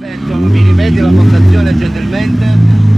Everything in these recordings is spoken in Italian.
Perfetto, mi ripeti la postazione gentilmente?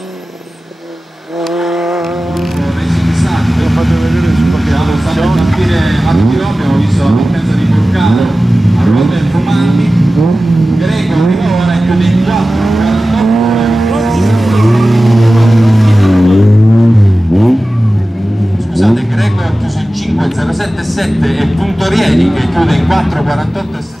477 e Puntorieri che chiude in 448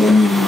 Mm-hmm.